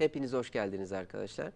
Hepiniz hoş geldiniz arkadaşlar.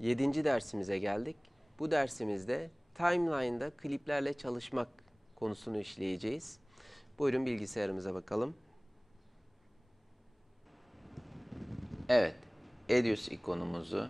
7. dersimize geldik. Bu dersimizde timeline'da kliplerle çalışmak konusunu işleyeceğiz. Buyurun bilgisayarımıza bakalım. Evet, Edius ikonumuzu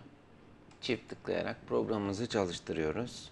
çift tıklayarak programımızı çalıştırıyoruz.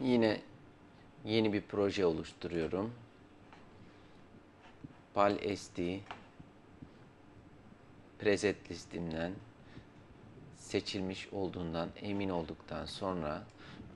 Yine yeni bir proje oluşturuyorum. Pal SD preset listimden seçilmiş olduğundan emin olduktan sonra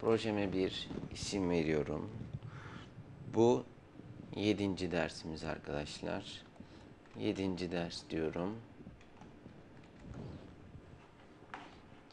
projeme bir isim veriyorum. Bu yedinci dersimiz arkadaşlar. Yedinci ders diyorum.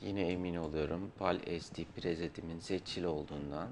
Yine emin oluyorum. Pal SD presetimin seçili olduğundan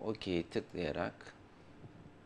OK'yi tıklayarak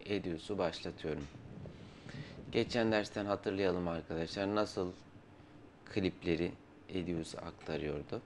Edius'u başlatıyorum. Geçen dersten hatırlayalım arkadaşlar. Nasıl klipleri Edius'a aktarıyorduk.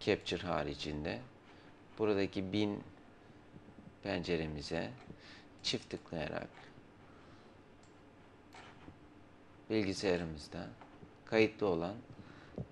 Capture haricinde. Buradaki bin penceremize çift tıklayarak bilgisayarımızda kayıtlı olan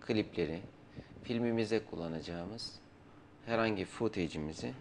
klipleri filmimize kullanacağımız herhangi footage'imizi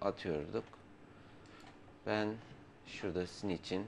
atıyorduk. Ben şurada sizin için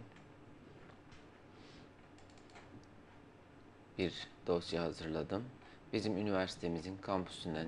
bir dosya hazırladım. Bizim üniversitemizin kampüsünden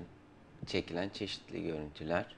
çekilen çeşitli görüntüler.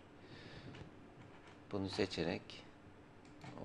Bunu seçerek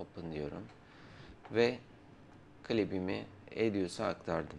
open diyorum. Ve klibimi Edius'a aktardım.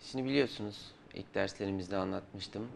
Şimdi biliyorsunuz ilk derslerimizde anlatmıştım.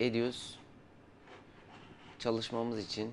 Edius çalışmamız için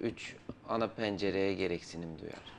3 ana pencereye gereksinim duyar.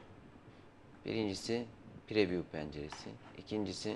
Birincisi preview penceresi. İkincisi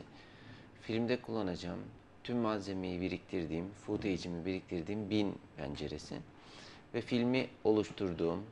filmde kullanacağım tüm malzemeyi biriktirdiğim, footage'imi biriktirdiğim bin penceresi. Ve filmi oluşturduğum,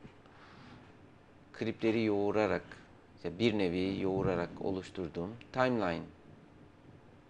klipleri yoğurarak, işte bir nevi yoğurarak oluşturduğum timeline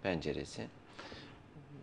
penceresi.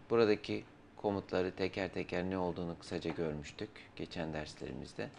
Buradaki komutları teker teker ne olduğunu kısaca görmüştük geçen derslerimizde.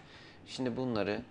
Şimdi bunları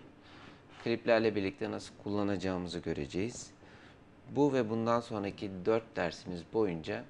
kliplerle birlikte nasıl kullanacağımızı göreceğiz. Bu ve bundan sonraki 4 dersimiz boyunca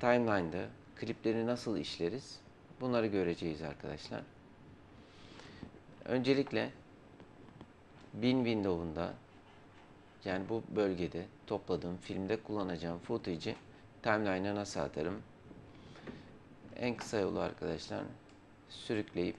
timeline'da klipleri nasıl işleriz bunları göreceğiz arkadaşlar. Öncelikle bin window'unda yani bu bölgede topladığım filmde kullanacağım footage'i timeline'a nasıl atarım? En kısa yolu arkadaşlar sürükleyip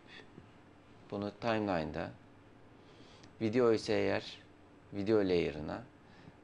bunu timeline'da video ise eğer video layer'ına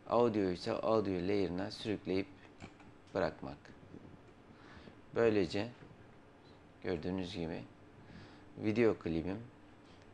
audio ise audio layer'ına sürükleyip bırakmak. Böylece gördüğünüz gibi video klibim,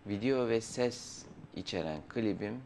video ve ses içeren klibim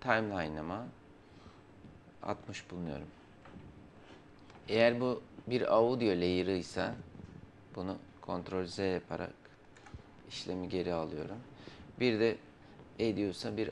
timeline'ıma atmış bulunuyorum. Eğer bu bir audio layer'ı ise bunu Ctrl Z yaparak işlemi geri alıyorum. Bir de ediyorsa bir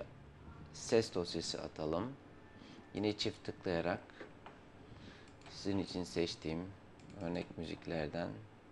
ses dosyası atalım. Yine çift tıklayarak sizin için seçtiğim örnek müziklerden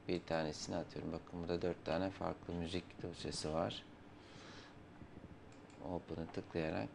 bir tanesini atıyorum. Bakın burada dört tane farklı müzik dosyası var. Open'ı tıklayarak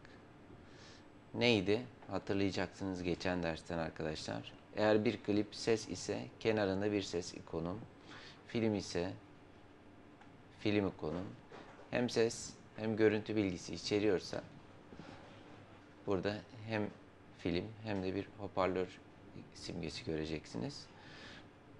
neydi? Hatırlayacaksınız geçen dersten arkadaşlar. Eğer bir klip ses ise kenarında bir ses ikonum. Film ise film ikonum. Hem ses hem görüntü bilgisi içeriyorsa burada hem film hem de bir hoparlör simgesi göreceksiniz.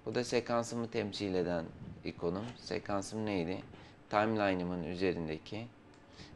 Bu da sekansımı temsil eden ikonum. Sekansım neydi? Timeline'ımın üzerindeki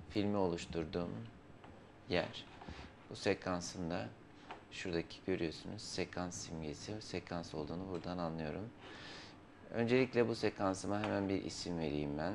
filmi oluşturduğum yer. Bu sekansında şuradaki görüyorsunuz sekans simgesi, sekans olduğunu buradan anlıyorum. Öncelikle bu sekansıma hemen bir isim vereyim ben.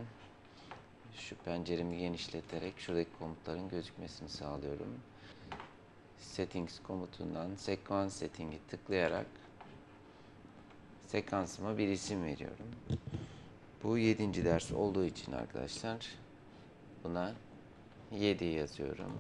Şu penceremi genişleterek şuradaki komutların gözükmesini sağlıyorum. Settings komutundan sekans setting'i tıklayarak sekansıma bir isim veriyorum. Bu 7. ders olduğu için arkadaşlar buna 7 yazıyorum.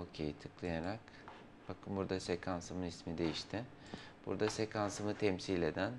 OK tıklayarak bakın burada sekansımın ismi değişti. Burada sekansımı temsil eden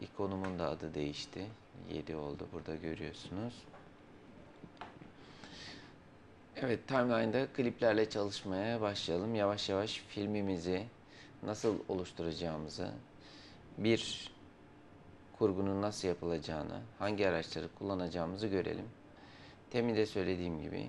ikonumun da adı değişti. 7 oldu burada görüyorsunuz. Evet, timeline'da kliplerle çalışmaya başlayalım. Yavaş yavaş filmimizi nasıl oluşturacağımızı, bir kurgunun nasıl yapılacağını, hangi araçları kullanacağımızı görelim. Temin de söylediğim gibi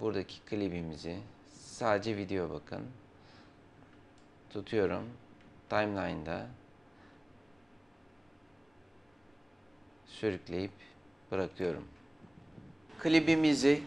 buradaki klibimizi sadece video bakın. Tutuyorum. Timeline'da sürükleyip bırakıyorum. Klibimizi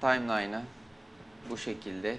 timeline'a bu şekilde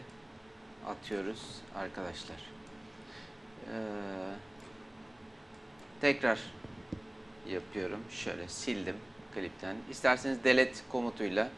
atıyoruz arkadaşlar. Ee, tekrar yapıyorum. Şöyle sildim klipten. İsterseniz delete komutuyla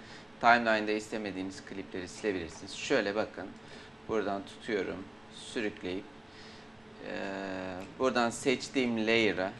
timeline'da istemediğiniz klipleri silebilirsiniz. Şöyle bakın. Buradan tutuyorum. Sürükleyip ee, buradan seçtiğim layer'a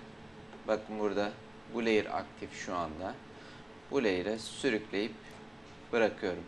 bakın burada bu layer aktif şu anda. Bu layer'a sürükleyip bırakıyorum.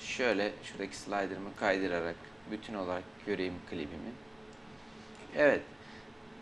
Şöyle şuradaki slider'ımı kaydırarak bütün olarak göreyim klibimi. Evet.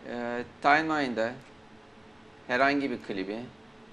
E, timeline'da herhangi bir klibi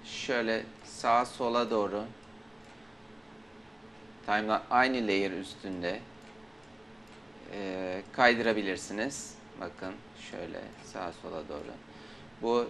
şöyle sağa sola doğru timeline aynı layer üstünde e, kaydırabilirsiniz. Bakın şöyle sağa sola doğru. Bu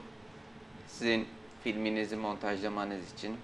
sizin filminizi montajlamanız için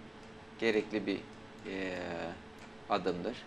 gerekli bir e, adımdır.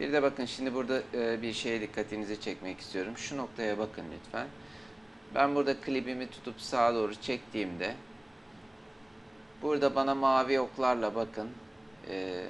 Bir de bakın şimdi burada e, bir şeye dikkatinizi çekmek istiyorum. Şu noktaya bakın lütfen. Ben burada klibimi tutup sağa doğru çektiğimde burada bana mavi oklarla bakın e,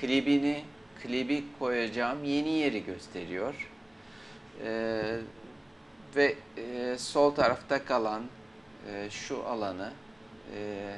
klibini klibi koyacağım yeni yeri gösteriyor. E, ve e, sol tarafta kalan e, şu alanı e,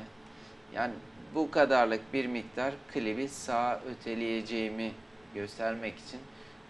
yani bu kadarlık bir miktar klibi sağa öteleyeceğimi göstermek için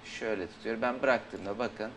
şöyle tutuyorum. Ben bıraktığımda bakın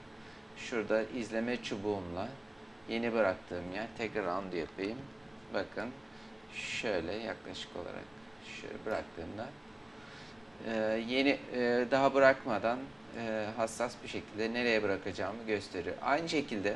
şurada izleme çubuğumla yeni bıraktığım yer tekrar undo yapayım. Bakın şöyle yaklaşık olarak şöyle bıraktığımda e, yeni e, daha bırakmadan e, hassas bir şekilde nereye bırakacağımı gösteriyor. Aynı şekilde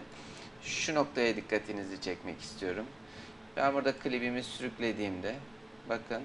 şu noktaya dikkatinizi çekmek istiyorum. Ben burada klibimi sürüklediğimde bakın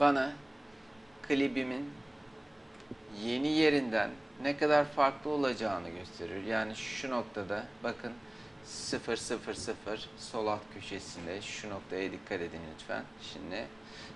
bana klibimin yeni yerinden ne kadar farklı olacağını gösteriyor. Yani şu noktada bakın 0 0 0 sol alt köşesinde şu noktaya dikkat edin lütfen. Şimdi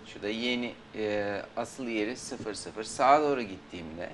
şurada yeni e, asıl yeri 0 0 sağa doğru gittiğimde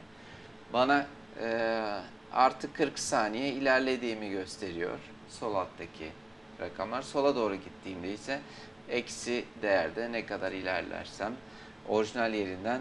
bana e, artı 40 saniye ilerlediğimi gösteriyor. Sol alttaki rakamlar. Sola doğru gittiğimde ise eksi değerde ne kadar ilerlersem orijinal yerinden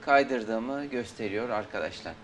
kaydırdığımı gösteriyor arkadaşlar.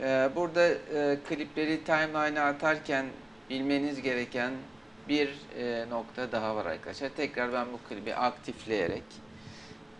Ee, burada e, klipleri timeline'a atarken bilmeniz gereken bir e, nokta daha var arkadaşlar. Tekrar ben bu klibi aktifleyerek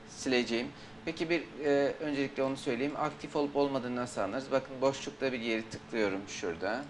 sileceğim. Peki bir e, öncelikle onu söyleyeyim. Aktif olup olmadığını nasıl anlarız? Bakın boşlukta bir yeri tıklıyorum şurada.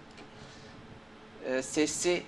E, sesi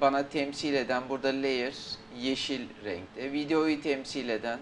bana temsil eden burada layer yeşil renkte. Videoyu temsil eden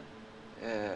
e,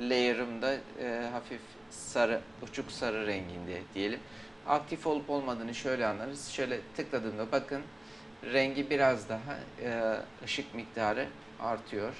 layer'ımda e, hafif sarı, uçuk sarı renginde diyelim. Aktif olup olmadığını şöyle anlarız. Şöyle tıkladığımda bakın rengi biraz daha e, ışık miktarı artıyor.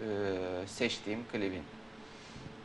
E, seçtiğim klibin.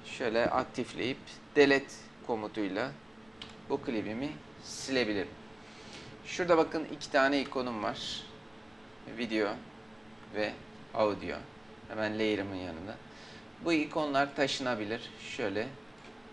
Şöyle aktifleyip delete komutuyla bu klibimi silebilirim. Şurada bakın iki tane ikonum var. Video ve audio. Hemen layer'ımın yanında. Bu ikonlar taşınabilir. Şöyle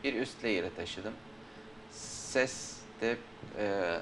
bir üst layer'a taşıdım. Ses de e,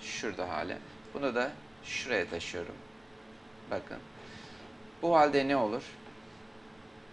şurada hale. Bunu da şuraya taşıyorum. Bakın. Bu halde ne olur?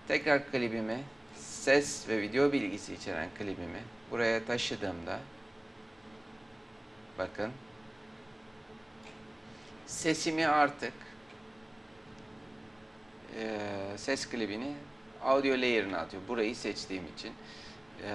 Tekrar klibimi, ses ve video bilgisi içeren klibimi buraya taşıdığımda bakın sesimi artık e, ses klibini audio layer'ına atıyor. Burayı seçtiğim için. E,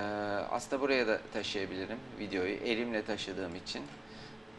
aslında buraya da taşıyabilirim videoyu. Elimle taşıdığım için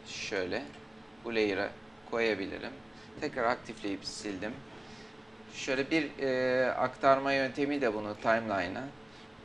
şöyle bu layer'a koyabilirim. Tekrar aktifleyip sildim. Şöyle bir e, aktarma yöntemi de bunu timeline'a.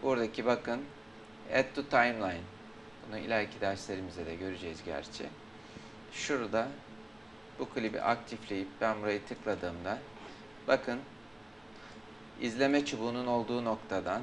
Buradaki bakın add to timeline. Bunu ileriki derslerimizde de göreceğiz gerçi. Şurada bu klibi aktifleyip ben burayı tıkladığımda bakın izleme çubuğunun olduğu noktadan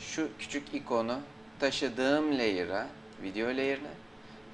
şu küçük ikonu taşıdığım layer'a, video layer'ına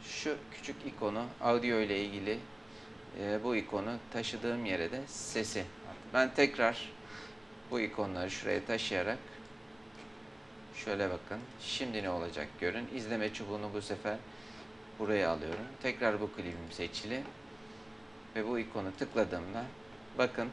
şu küçük ikonu audio ile ilgili e, bu ikonu taşıdığım yere de sesi. Ben tekrar bu ikonları şuraya taşıyarak şöyle bakın. Şimdi ne olacak görün. İzleme çubuğunu bu sefer buraya alıyorum. Tekrar bu klibim seçili. Ve bu ikonu tıkladığımda bakın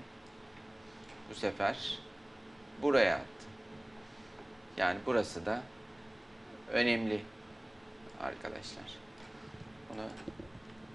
bu sefer buraya attım. Yani burası da önemli arkadaşlar. Bunu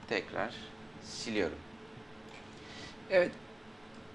tekrar siliyorum. Evet,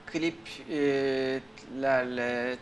kliplerle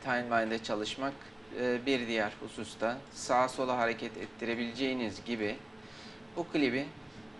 timeline'de çalışmak e, bir diğer hususta sağa sola hareket ettirebileceğiniz gibi bu klibi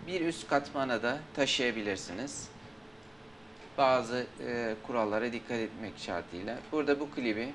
bir üst katmana da taşıyabilirsiniz. Bazı e, kurallara dikkat etmek şartıyla. Burada bu klibi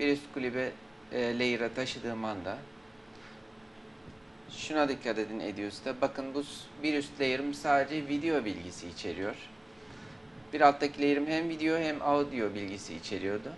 bir üst klibe e, layer'a taşıdığım anda şuna dikkat edin Edius'ta. Bakın bu bir üst layer'ım sadece video bilgisi içeriyor. Bir alttaki layer'ım hem video hem audio bilgisi içeriyordu.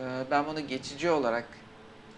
Ee, ben bunu geçici olarak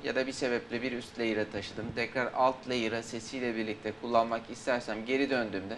ya da bir sebeple bir üst layer'a taşıdım. Tekrar alt layer'a sesiyle birlikte kullanmak istersem geri döndüğümde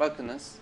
bakınız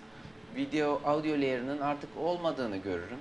video audio layer'ının artık olmadığını görürüm.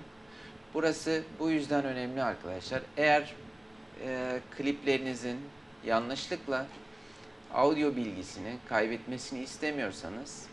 Burası bu yüzden önemli arkadaşlar. Eğer e, kliplerinizin yanlışlıkla audio bilgisini kaybetmesini istemiyorsanız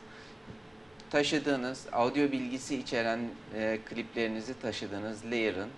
taşıdığınız audio bilgisi içeren e, kliplerinizi taşıdığınız layer'ın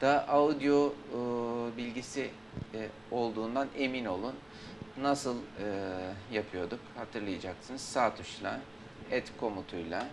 da audio e, bilgisi e, olduğundan emin olun. Nasıl e, yapıyorduk hatırlayacaksınız. Sağ tuşla add komutuyla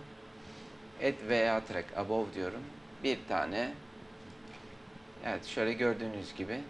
add veya track above diyorum. Bir tane evet şöyle gördüğünüz gibi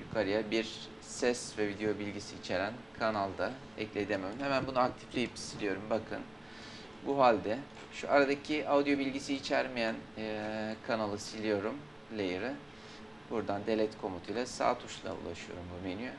yukarıya bir ses ve video bilgisi içeren kanalda ekledemem. Hemen bunu aktifleyip siliyorum. Bakın bu halde şu aradaki audio bilgisi içermeyen e, kanalı siliyorum. Layer'ı. Buradan delete komutuyla sağ tuşla ulaşıyorum bu menüye.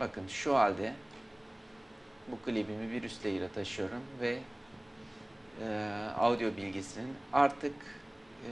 Bakın şu halde bu klibimi bir üst layer'a taşıyorum ve e, audio bilgisinin artık e,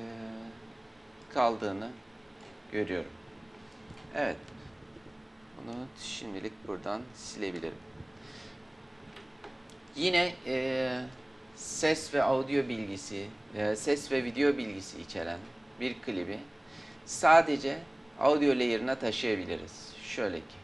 kaldığını görüyorum. Evet. Bunu şimdilik buradan silebilirim. Yine e, ses ve audio bilgisi, e, ses ve video bilgisi içeren bir klibi sadece audio layer'ına taşıyabiliriz. Şöyle ki.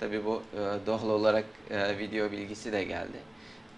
Tabi bu e, doğal olarak e, video bilgisi de geldi.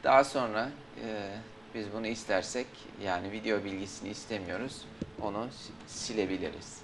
Daha sonra e, biz bunu istersek yani video bilgisini istemiyoruz. Onu silebiliriz.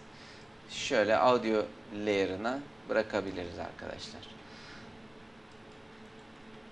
Şöyle audio layer'ına bırakabiliriz arkadaşlar.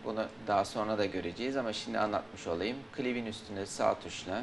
Bunu daha sonra da göreceğiz ama şimdi anlatmış olayım. Klibin üstünde sağ tuşla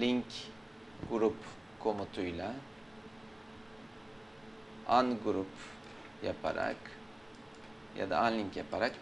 link grup komutuyla ungroup yaparak ya da unlink yaparak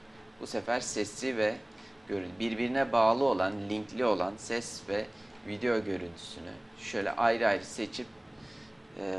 bu sefer sesi ve birbirine bağlı olan, linkli olan ses ve video görüntüsünü şöyle ayrı ayrı seçip e,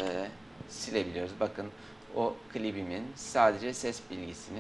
silebiliyoruz. Bakın o klibimin sadece ses bilgisini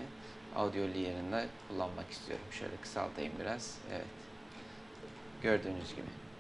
audio layer'ında kullanmak istiyorum. Şöyle kısaltayım biraz. Evet. Gördüğünüz gibi.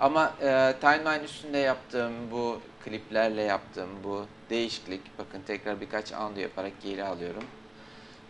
Ama e, timeline üstünde yaptığım bu kliplerle yaptığım bu değişiklik bakın tekrar birkaç undo yaparak geri alıyorum.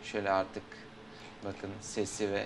Şöyle artık bakın sesi ve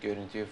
görüntüyü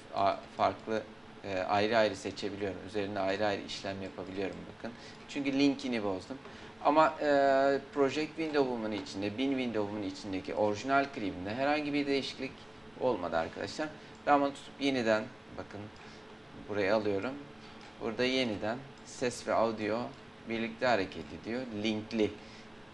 farklı e, ayrı ayrı seçebiliyorum. Üzerinde ayrı ayrı işlem yapabiliyorum bakın. Çünkü linkini bozdum. Ama e, Project Windows'umun içinde, Bin Windows'umun içindeki orijinal klibimde herhangi bir değişiklik olmadı arkadaşlar. Ben bunu tutup yeniden bakın buraya alıyorum. Burada yeniden ses ve audio birlikte hareket ediyor. Linkli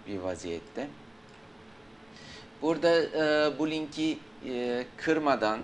bir vaziyette. Burada e, bu linki e, kırmadan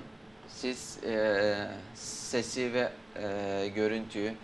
siz e, sesi ve e, görüntüyü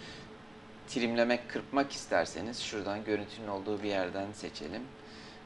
trimlemek, kırpmak isterseniz şuradan görüntünün olduğu bir yerden seçelim.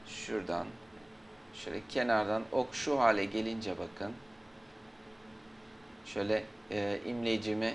Şuradan şöyle kenardan ok şu hale gelince bakın şöyle e, imlecimi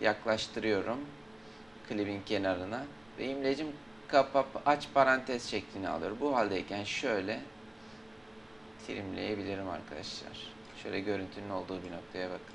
yaklaştırıyorum klibin kenarına ve imlecim kapap aç parantez şeklini alıyor. Bu haldeyken şöyle trimleyebilirim arkadaşlar. Şöyle görüntünün olduğu bir noktaya bakın.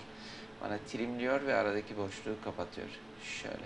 bana trimliyor ve aradaki boşluğu kapatıyor. Şöyle.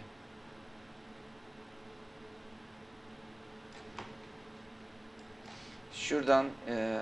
Şuradan eee,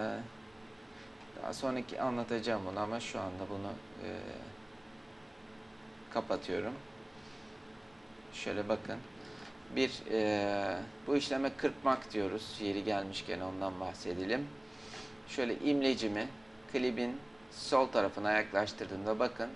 daha sonraki anlatacağım bunu ama şu anda bunu eee, kapatıyorum. Şöyle bakın. Bir eee, bu işleme kırpmak diyoruz. Yeri gelmişken ondan bahsedelim. Şöyle imlecimi klibin sol tarafına yaklaştırdığımda bakın.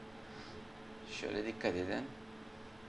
Şöyle dikkat edin.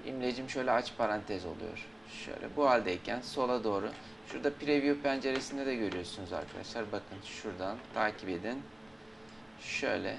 İmlecim şöyle aç parantez oluyor. Şöyle bu haldeyken sola doğru. Şurada preview penceresinde de görüyorsunuz arkadaşlar. Bakın şuradan takip edin. Şöyle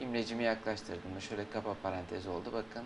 imlecimi yaklaştırdığımda şöyle kapa parantez oldu. Bakın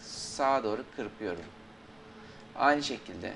sağa doğru kırpıyorum. Aynı şekilde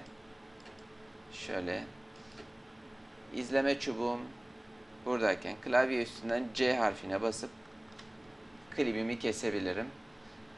şöyle izleme çubuğum buradayken klavye üstünden C harfine basıp klibimi kesebilirim.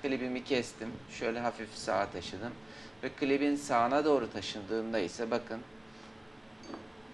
Klibimi kestim. Şöyle hafif sağa taşıdım. Ve klibin sağına doğru taşındığında ise bakın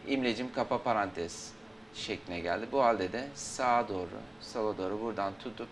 imlecim kapa parantez şekline geldi. Bu halde de sağa doğru, sola doğru buradan tutup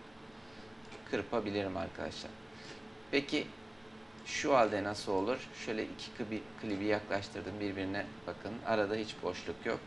kırpabilirim arkadaşlar. Peki şu halde nasıl olur? Şöyle iki klibi, yaklaştırdım birbirine bakın. Arada hiç boşluk yok.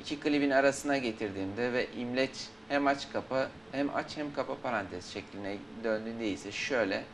İki klibin arasına getirdiğimde ve imleç hem aç kapa hem aç hem kapa parantez şekline döndüğünde ise şöyle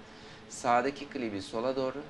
sağdaki klibi sola doğru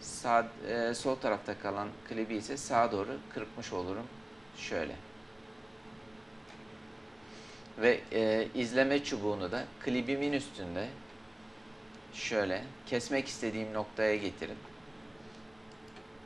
sağ, e, sol tarafta kalan klibi ise sağa doğru kırpmış olurum. Şöyle. Ve e, izleme çubuğunu da klibimin üstünde şöyle kesmek istediğim noktaya getirip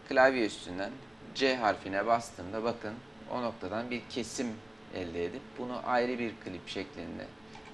klavye üstünden C harfine bastığımda bakın o noktadan bir kesim elde edip bunu ayrı bir klip şeklinde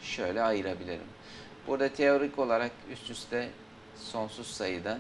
şöyle ayırabilirim. Burada teorik olarak üst üste sonsuz sayıda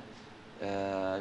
e,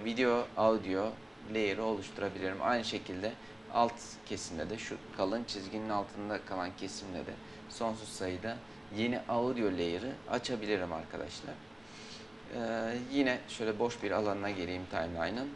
video, audio layer'ı oluşturabilirim. Aynı şekilde alt kesimde de şu kalın çizginin altında kalan kesimde de sonsuz sayıda yeni audio layer'ı açabilirim arkadaşlar. Ee, yine şöyle boş bir alanına geleyim timeline'ın.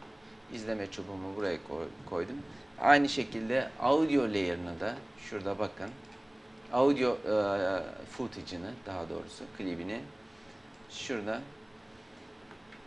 İzleme çubuğumu buraya koy- koydum. Aynı şekilde audio layer'ını da şurada bakın. Audio e, footage'ını daha doğrusu klibini şurada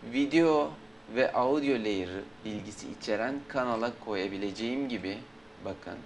video ve audio layer bilgisi içeren kanala koyabileceğim gibi bakın.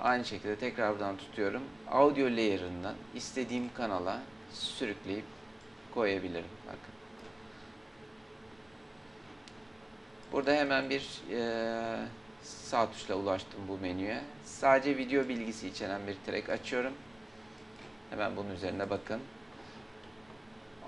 Aynı şekilde tekrar buradan tutuyorum. Audio layer'ından istediğim kanala sürükleyip koyabilirim. Bakın. Burada hemen bir eee, sağ tuşla ulaştım bu menüye. Sadece video bilgisi içeren bir track açıyorum. Hemen bunun üzerine bakın.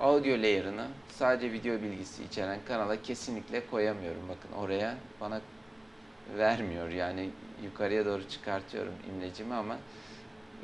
Audio layer'ını sadece video bilgisi içeren kanala kesinlikle koyamıyorum. Bakın oraya bana vermiyor. Yani yukarıya doğru çıkartıyorum imlecimi ama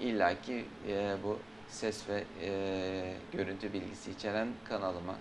illaki e, bu ses ve e, görüntü bilgisi içeren kanalıma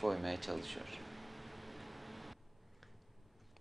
koymaya çalışıyor.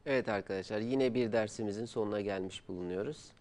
Evet arkadaşlar yine bir dersimizin sonuna gelmiş bulunuyoruz.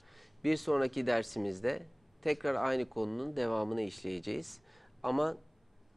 Bir sonraki dersimizde tekrar aynı konunun devamını işleyeceğiz. Ama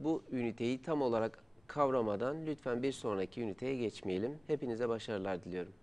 bu üniteyi tam olarak kavramadan lütfen bir sonraki üniteye geçmeyelim. Hepinize başarılar diliyorum.